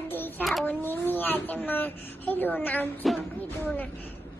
สดีค่ะวันนี้มีอาจะมาให้ดูน้ำส้มให้ดูนะ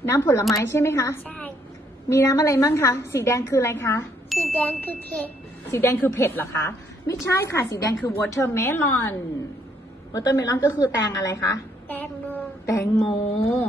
น้ำผลไม้ใช่ไหมคะ ใช่ มีน้ำอะไรมั่งคะ สีแดงคืออะไรคะ สีแดงคือเผ็ดสีแดงคือเผ็ดเหรอคะ ไม่ใช่ค่ะ สีแดงคือ watermelon watermelon ก็คือแตงอะไรคะ แตงโมแตงโม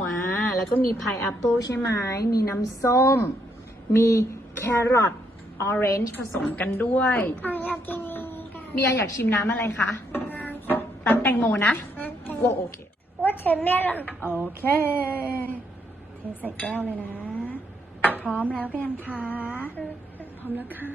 อ่าแล้วก็มี pineapple ใช่ไหมมีน้ำส้ม มีแครอท orange ผสมกันด้วย เอาอยากกินอันนี้กันมีอาอยากชิมน้ำอะไรคะ น้ำน้ำแตงโมนะน้ำแตงโอ้โอเคว่าเธอแม่หรอโอเคเทใส่แก้วเลยนะ พร้อมแล้วกันยังคะพร้อมแล้วค่ะ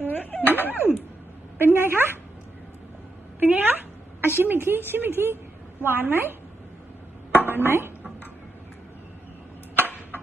อืมอืมเป็นไงคะ เป็นไงคะอาชิมอีกทีชิมอีกทีหวานไหมหวานไหม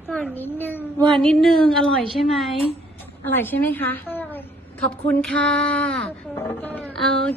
หวานนิดนึงหวานนิดนึงอร่อยใช่ไหมอร่อยใช่ไหมคะอร่อยขอบคุณค่ะขอบคุณค่ะโอ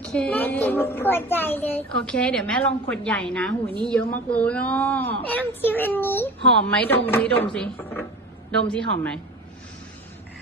เคแม่กินขวดใหญ่เลย โอเค เดี๋ยวแม่ลองขวดใหญ่นะหูยนี่เยอะมากเลยอะแม่ต้องชิมอันนี้ หอมไหมดมสิดมสิดมสิหอมไหม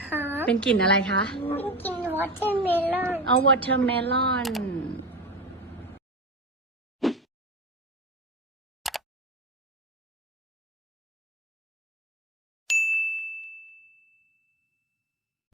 ค่ะเป็นกลิ่นอะไรคะ เป็นกินวอเตอร์เมลอน เอา watermelon